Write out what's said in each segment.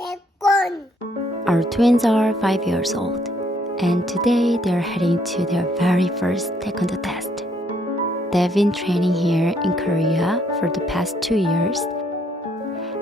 Our twins are five years old, and today they're heading to their very first taekwondo test. They've been training here in Korea for the past two years,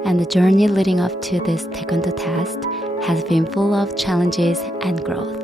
and the journey leading up to this taekwondo test has been full of challenges and growth.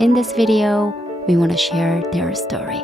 In this video, we want to share their story.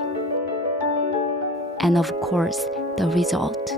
And of course, the result.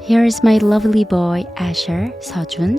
Here is my lovely boy Asher Sejun,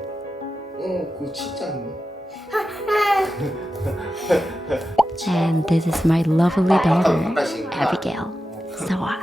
어, 그거 진짜 있네. and this is my lovely daughter 반가신 Abigail Sawa.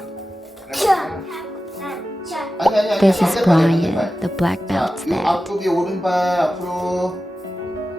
아니 아니 아니. This is 반대발, Brian, 반대발. the black belt 자, 이 dad. 앞쪽이 오른발 앞으로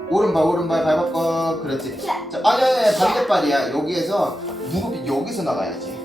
오른발 오른발 발 바꿔 그렇지. 자, 아니 아니 아니, 반대발이야. 여기에서 무릎이 여기서 나가야지.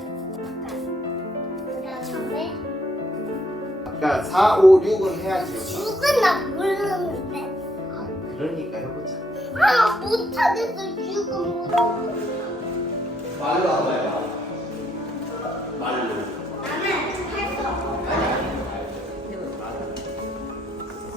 그러니까 4, 5, 6은 해야지. 죽은 나 모르는데. 아, 그러니까 해보자. 아 못하겠어 죽은 모르는데. 말로 한번 해봐. 말로. 나는 할수 없어.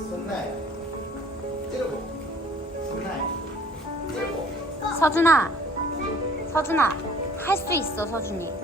손날. 찌르고. 손날. 찌르고. 서준아, 서준아, 할 수 있어 서준이.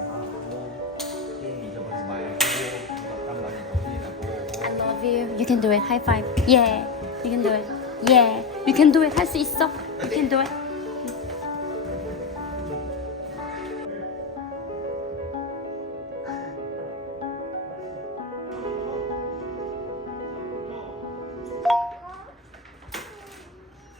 you. You can do it. High five. Yeah, you can do it. Yeah, you can do it. 할 수 있어. You can do it.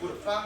무릎 빵.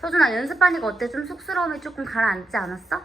서준아 연습하니까 어때? 좀 쑥스러움이 조금 가라앉지 않았어?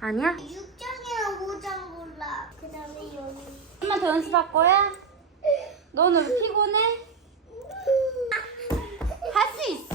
아니야? 6장이랑 5장 골라. 그 다음에 여기. 한번 더 연습할 거야? 너는 왜 피곤해? 할 수 있어.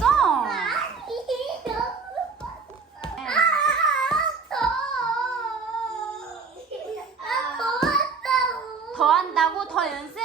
더 한다고? 더 연습?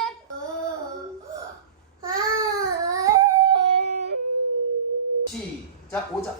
시작 오자.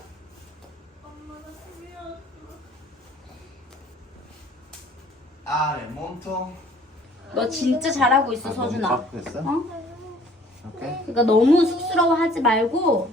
아래 몸통. 너 진짜 잘하고 있어 아, 서준아. 바쁘겠어? 어? 오케이. 그러니까 너무 쑥스러워 하지 말고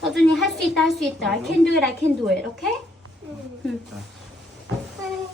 서준이 할 수 있다 할 수 있다. I can do it, I can do it. 오케이? 응.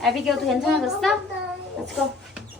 아비게일도 괜찮아졌어? Let's go.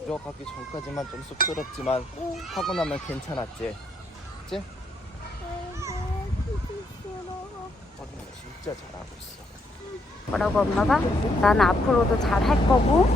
들어가기 전까지만 좀 쑥스럽지만 하고 나면 괜찮았지. 그치? 확인 진짜 잘하고 있어. 뭐라고 엄마가? 나는 앞으로도 잘 할 거고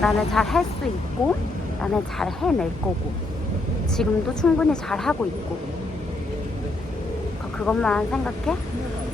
나는 잘 할 수 있고 나는 잘 해낼 거고 지금도 충분히 잘 하고 있고 그- 그것만 생각해?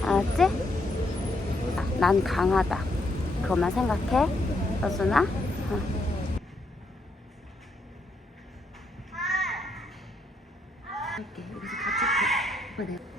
알았지? 아, 난 강하다 그것만 생각해 여순아 응. 할게 여기서 같이 해 오빠 내가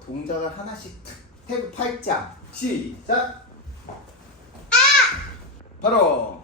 동작을 하나씩 탁 태그 팔자 시작. 바로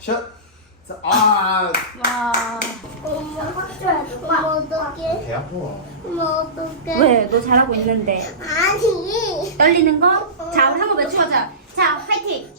샷. 자, 아, 와. 엄마 엄마 어떡해? 배 아파. 엄마 어떡해? 왜? 너 잘하고 있는데. 아니. 떨리는 거? 자, 우리 한번 외쳐보자. 자, 화이팅!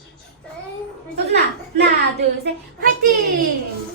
서준아, 하나, 둘, 셋, 화이팅!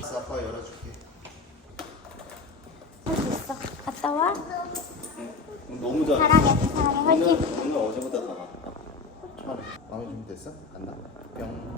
할수 있어. 갔다 와. 너무 잘해. 사랑해, 사랑해, 오늘, 화이팅! 오늘 어제보다 더 나아. 잘해. 마음에 준비됐어? 간다. 뿅.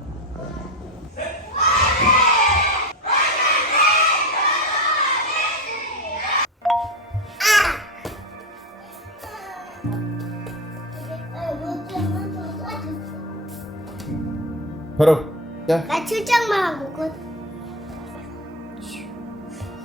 바로. 야. 나 출장만 하고 곧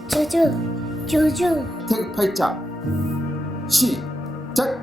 조조 조조 태그 팔자. 시작.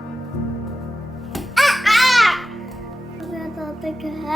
그래서 어떻게 해?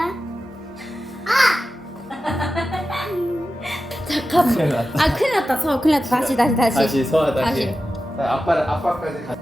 잠깐만. 큰일 났다. 아 큰일 났다. 서 큰일 났다. 다시 다시 다시. 다시 서아 다시. 다시. 자, 아빠를 아빠까지 가.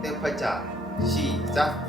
네 팔자 시작.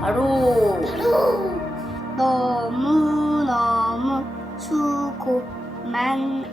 바로 바로 너무 너무 수고 만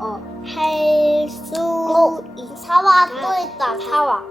어, 할수 있. 사와 또 있다. 사와.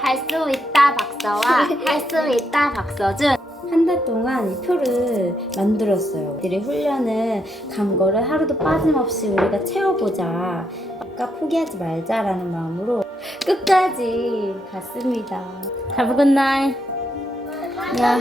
할 수 있다 박서와 할 수 있다 박서준 한 달 동안 이 표를 만들었어요. 들이 훈련은 간 거를 하루도 빠짐없이 우리가 채워보자. 아까 포기하지 말자라는 마음으로 끝까지 갔습니다. Have a good night. 야.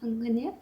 당근이야?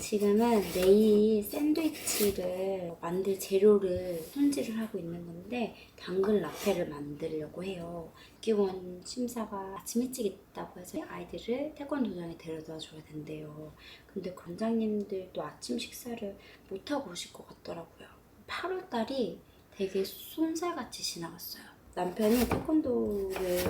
지금은 내일 샌드위치를 만들 재료를 손질을 하고 있는 건데 당근 라페를 만들려고 해요. 기원 심사가 아침 일찍 있다고 해서 아이들을 태권도장에 데려다 줘야 된대요. 근데 관장님들도 아침 식사를 못 하고 오실 것 같더라고요. 8월달이 되게 쏜살같이 지나갔어요. 남편이 태권도를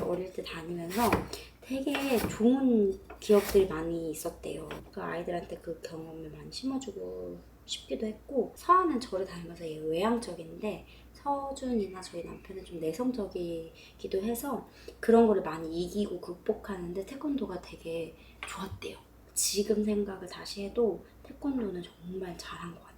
어릴 때 다니면서 되게 좋은 기억들이 많이 있었대요. 그 아이들한테 그 경험을 많이 심어주고 싶기도 했고 서아는 저를 닮아서 얘 외향적인데 서준이나 저희 남편은 좀 내성적이기도 해서 그런 거를 많이 이기고 극복하는데 태권도가 되게 좋았대요. 지금 생각을 다시 해도 태권도는 정말 잘한 것 같아요.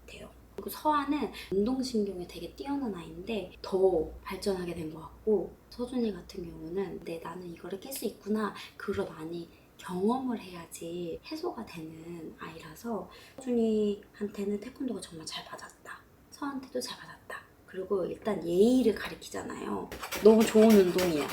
그리고 서아는 운동신경이 되게 뛰어난 아이인데 더 발전하게 된 것 같고 서준이 같은 경우는 내 나는 이거를 깰 수 있구나 그걸 많이 경험을 해야지 해소가 되는 아이라서 서준이한테는 태권도가 정말 잘 받았다. 서한테도 잘 받았다. 그리고 일단 예의를 가리키잖아요. 너무 좋은 운동이야.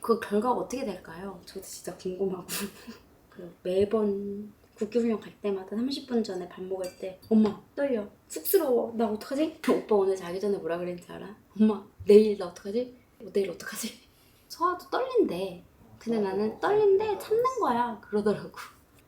그 결과가 어떻게 될까요? 저도 진짜 궁금하고. 그 매번 국기훈련 갈 때마다 30분 전에 밥 먹을 때 엄마 떨려. 쑥스러워. 나 어떡하지? 오빠 오늘 자기 전에 뭐라 그랬는지 알아? 엄마 내일 나 어떡하지? 어, 내일 어떡하지? 서아도 떨린대. 근데 나는 떨린데 참는 거야. 그러더라고.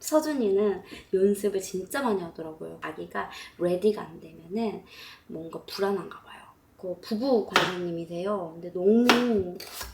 서준이는 연습을 진짜 많이 하더라고요. 아기가 레디가 안 되면은 뭔가 불안한가 봐요. 그 부부 관장님이세요. 근데 너무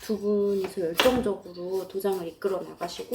두 분이서 열정적으로 도장을 이끌어 나가시고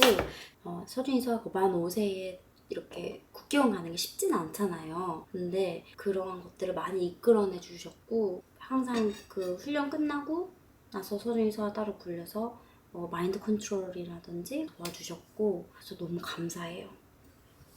어, 서준이 서아가 만 5세에 이렇게 국기원 가는 게 쉽진 않잖아요. 근데 그러한 것들을 많이 이끌어내 주셨고 항상 그 훈련 끝나고 나서 서준이 서아 따로 불려서 어, 마인드 컨트롤이라든지 도와주셨고 그래서 너무 감사해요.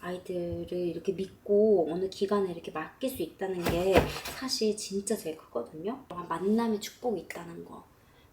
아이들을 이렇게 믿고 어느 기간에 이렇게 맡길 수 있다는 게 사실 진짜 제일 크거든요. 만남의 축복이 있다는 거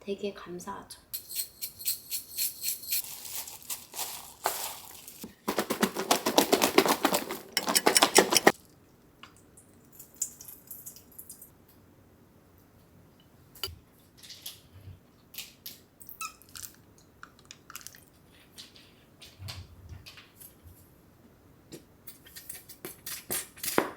되게 감사하죠.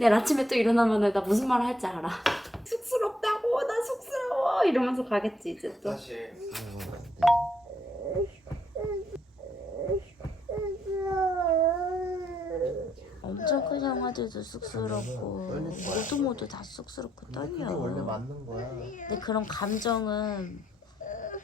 내일 아침에 또 일어나면 나 무슨 말을 할지 알아. 쑥스럽다고 나 쑥스러워 이러면서 가겠지 이제 또. 사실 엄청 큰 형아들도 쑥스럽고 모두 모두 다 쑥스럽고 떨려. 원래 맞는 거야. 근데 그런 감정은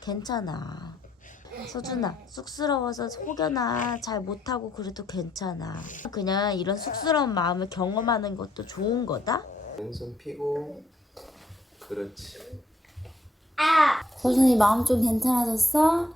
괜찮아. 서준아, 쑥스러워서 혹여나 잘 못하고 그래도 괜찮아. 그냥 이런 쑥스러운 마음을 경험하는 것도 좋은 거다? 왼손 피고 그렇지. 서준이 마음 좀 괜찮아졌어?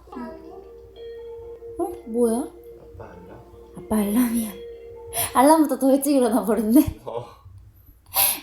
어? 뭐야? 아빠 알라? 아빠 알람이야. 알람보다 더 일찍 일어나 버렸네. 어.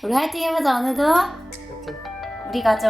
우리 화이팅 해보자 오늘도. 화이팅. 우리 가족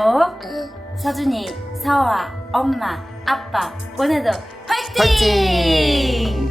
서준이, 서아, 엄마, 아빠 오늘도 화이팅! 화이팅!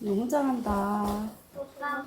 너무 잘한다. 오빠,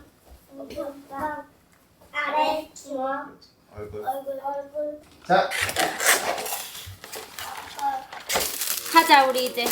오빠, 아래 주먹, 얼굴. 얼굴, 얼굴. 자, 하자 우리 이제.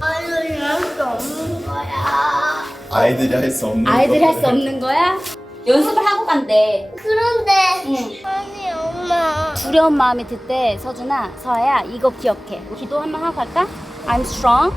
얼굴 할수 없는 거야. 아이들이 할 수 없는 아이들이 할 수 없는 거야? 연습을 하고 간대. 그런데 응. 아니 엄마. 두려운 마음이 들때 서준아, 서아야 이거 기억해. 기도 한번 하고 갈까? I'm strong.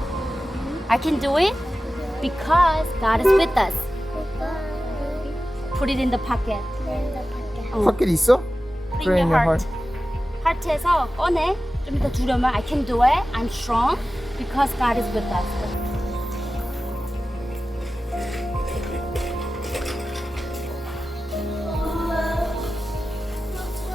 I can do it because God is with us. Put it in the pocket. 어. 파켓 있어? Put it in your heart. 하트에서 꺼내. 좀 이따 두려우면 I can do it. I'm strong because God is with us.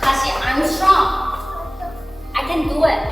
다시 I'm strong. I can do it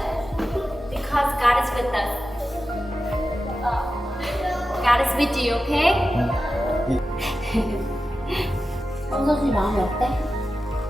because God is with us. God is with you, okay? 성서준이 마음이 어때?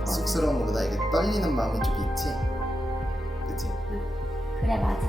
쑥스러운 것보다 이게 떨리는 마음이 좀 있지. 그치? 그래 맞아.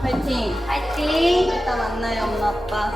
화이팅! 화이팅! 이따 만나요 엄마 아빠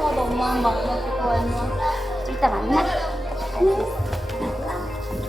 어 너무한 만나고 얼마 좀 이따 만나.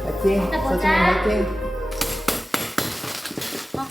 화이팅. 이따 보자. 화이팅. 어,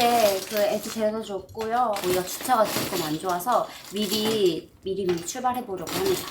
어, 이제 그 애들 데려다 줬고요. 우리가 주차가 조금 안 좋아서 미리 미리 미리 출발해 보려고 합니다.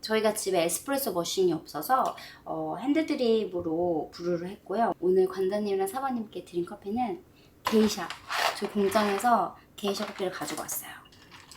저희가 집에 에스프레소 머신이 없어서 어, 핸드드립으로 브루를 했고요. 오늘 관장님이랑 사모님께 드린 커피는 게이샤. 저희 공장에서 게이샤 커피를 가지고 왔어요.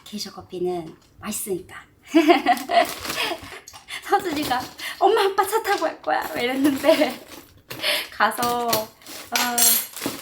게이샤 커피는 맛있으니까. 서준이가 엄마 아빠 차 타고 갈 거야 막 이랬는데 가서 아,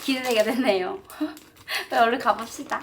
기대되게 됐네요. 얼른 가봅시다.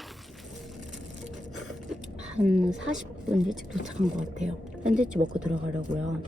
한 40분 일찍 도착한 것 같아요. 샌드위치 먹고 들어가려고요.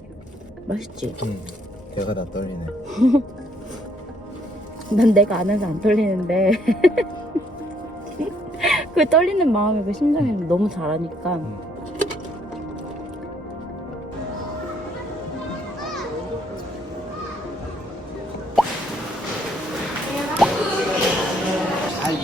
맛있지? 응. 배가 다 떨리네. 난 내가 안 해서 안 떨리는데 그 떨리는 마음에 그 심장이 너무 잘하니까 잘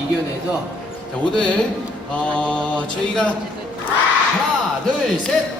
이겨내서 자, 오늘 어, 저희가 하나 둘 셋.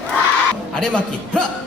아래 맞기. 하나.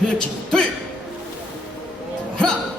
그렇지. 둘. 하나.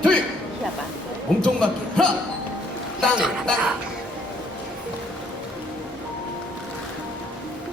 둘. 몸통 맞기. 하나. 땅땅.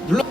눌러.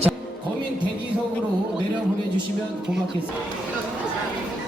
자 거민 대기석으로 내려 보내주시면 고맙겠습니다.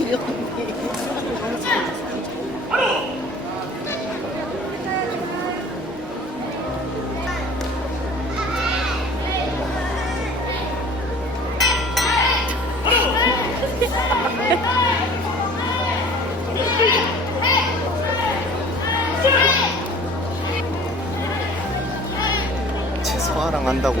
한다고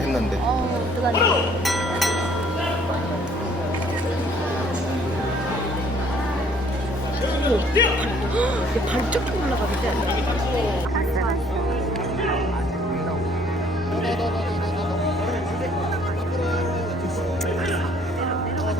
했는데.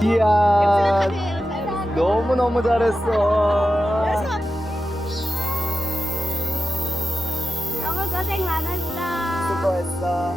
이야, 너무너무 잘했어. 수고했어.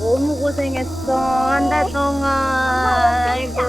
너무 고생했어 한 달 동안 아이고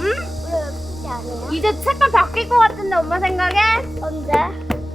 응? 이제 색깔 바뀔 것 같은데 엄마 생각에? 언제?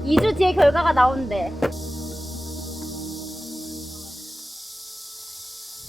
2주 뒤에 결과가 나온대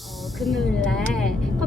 어, 금요일날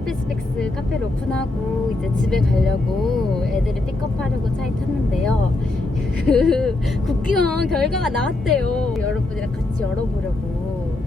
커피 스펙스 카페를 오픈하고 이제 집에 가려고 애들을 픽업하려고 차에 탔는데요. 그 국기원 결과가 나왔대요. 여러분이랑 같이 열어보려고.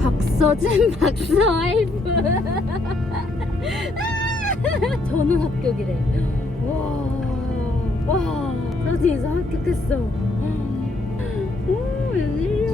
박서진 박서일프. 저 어느 합격이래. 와, 와, 서진이서 합격했어. 오, 웬일이야.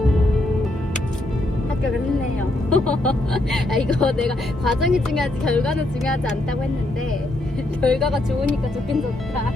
합격을 했네요. 아, 이거 내가 과정이 중요하지 결과는 중요하지 않다고 했는데 결과가 좋으니까 좋긴 좋다.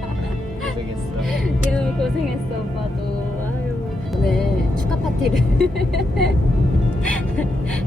고생했어. 이러면 고생했어 오빠도. 아유, 오늘 축하 파티를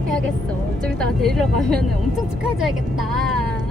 해야겠어. 좀 이따가 데리러 가면 엄청 축하해줘야겠다.